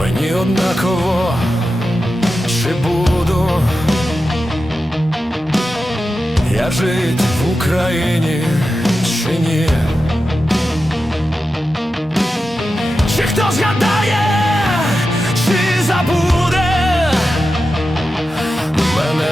Мені однаково, чи буду я жить в Україні чи ні. Чи хто згадає,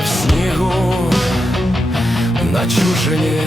в снігу на чужині.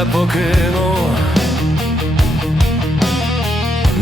Не покину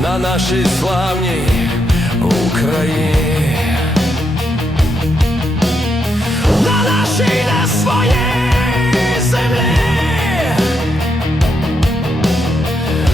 на нашій славній Україні. На нашій не своїй землі.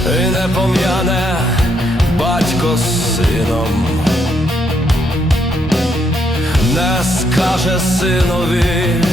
І не пом'яне батько з сином, не скаже синові